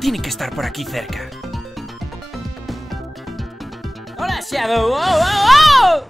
Tienen que estar por aquí cerca. ¡Hola, Shadow! ¡Oh, oh, oh!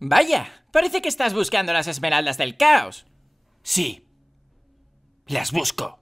Vaya, parece que estás buscando las esmeraldas del caos. Sí. Las busco.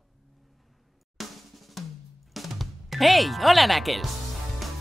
¡Hey! ¡Hola, Knuckles!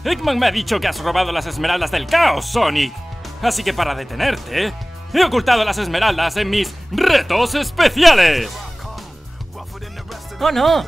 Eggman me ha dicho que has robado las esmeraldas del caos, Sonic. Así que para detenerte, he ocultado las esmeraldas en mis retos especiales. ¡Oh, no!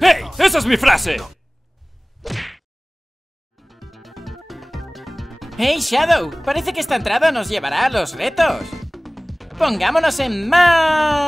¡Hey! ¡Esa es mi frase! ¡Hey, Shadow! Parece que esta entrada nos llevará a los retos. Pongámonos en marcha.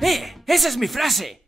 ¡Eh! ¡Esa es mi frase!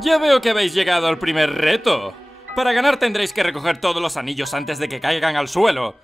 Ya veo que habéis llegado al primer reto. Para ganar tendréis que recoger todos los anillos antes de que caigan al suelo.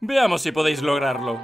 Veamos si podéis lograrlo.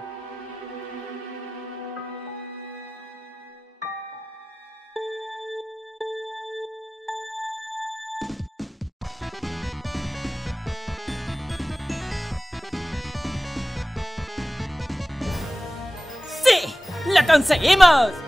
¡Sí! ¡Lo conseguimos!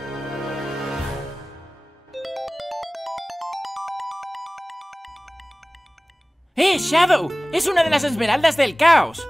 ¡Eh, Shadow! Es una de las esmeraldas del caos.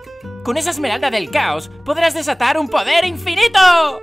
Con esa esmeralda del caos podrás desatar un poder infinito.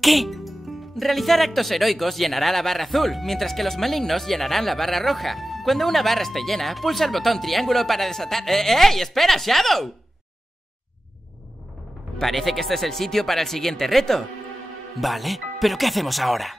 ¿Qué? Realizar actos heroicos llenará la barra azul, mientras que los malignos llenarán la barra roja. Cuando una barra esté llena, pulsa el botón triángulo para desatar... ¡Eh, ¡Ey! ¡Espera, Shadow! Parece que este es el sitio para el siguiente reto. Vale, pero ¿qué hacemos ahora?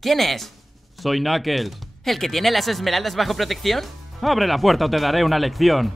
¿Quién es? Soy Knuckles. ¿El que tiene las esmeraldas bajo protección? Abre la puerta o te daré una lección.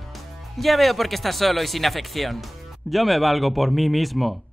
Ya veo por qué estás solo y sin afección. Yo me valgo por mí mismo.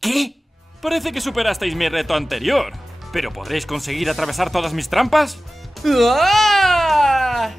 ¿Qué? Parece que superasteis mi reto anterior. ¿Pero podréis conseguir atravesar todas mis trampas? ¡Uah!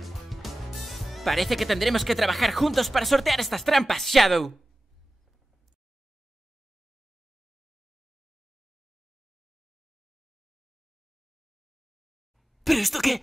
Parece que tendremos que trabajar juntos para sortear estas trampas, Shadow. ¿Pero esto qué?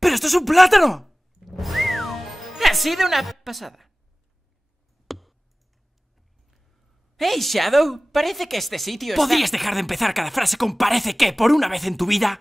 ¡Pero esto es un plátano! Ha sido una pasada. Hey, Shadow, parece que este sitio está... ¿Podrías dejar de empezar cada frase con parece que por una vez en tu vida?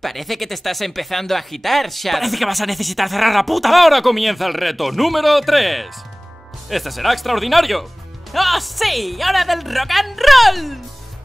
Parece que te estás empezando a agitar, Shadow. Parece que vas a necesitar cerrar la puta... Ahora comienza el reto número 3. Este será extraordinario. ¡Oh, sí! ¡Hora del rock and roll!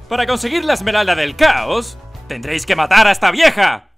Para conseguir la esmeralda del caos, tendréis que matar a esta vieja.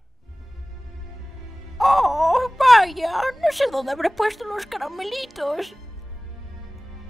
Vaya, no sé dónde habré puesto los caramelitos.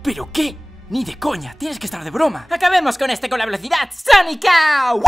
¿Pero qué? Ni de coña, tienes que estar de broma. Acabemos con este con la velocidad Sónica. ¡Woo!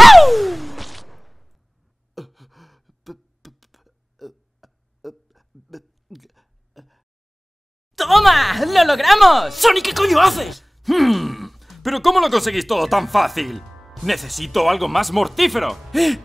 ¡Toma! ¡Lo logramos! ¡Sonic, qué coño haces! Hmm, ¿Pero cómo lo conseguís todo tan fácil? Necesito algo más mortífero. ¿Eh?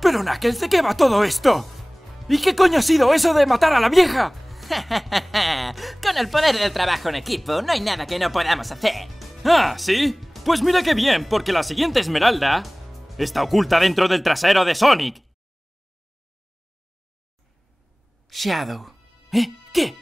¿Pero Knuckles, de qué va todo esto? ¿Y qué coño ha sido eso de matar a la vieja? Con el poder del trabajo en equipo, no hay nada que no podamos hacer. Ah, ¿sí? Pues mira qué bien, porque la siguiente esmeralda está oculta dentro del trasero de Sonic. Shadow. ¿Eh? ¿Qué?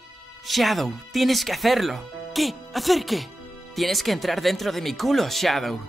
Shadow, tienes que hacerlo. ¿Qué? ¿Hacer qué? Tienes que entrar dentro de mi culo, Shadow.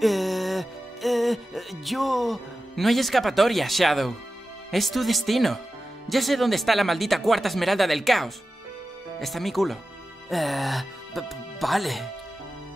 Eh... Eh... Yo... No hay escapatoria, Shadow. Es tu destino. Ya sé dónde está la maldita cuarta esmeralda del caos. Está en mi culo. Eh... Vale.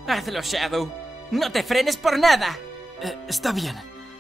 Hazlo, Shadow. No te frenes por nada. Eh, está bien.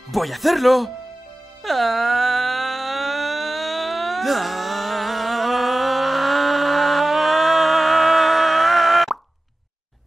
Voy a hacerlo.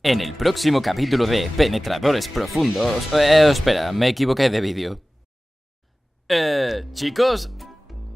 En el próximo capítulo de Penetradores Profundos... Eh, espera, me equivoqué de vídeo. Eh, chicos,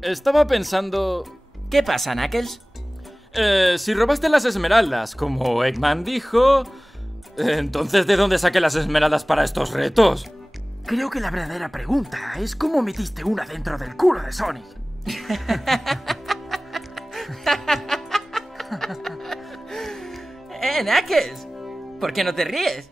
estaba pensando... ¿Qué pasa, Knuckles? Eh, si robaste las esmeraldas, como Eggman dijo... Entonces, ¿de dónde saqué las esmeraldas para estos retos? Creo que la verdadera pregunta es cómo metiste una dentro del culo de Sonic. ¡Eh, Knuckles! ¿Por qué no te ríes?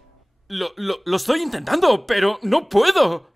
Lo, lo, lo estoy intentando, pero no puedo.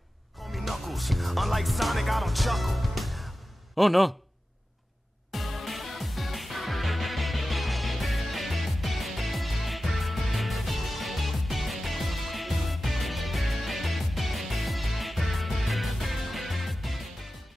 Oh no,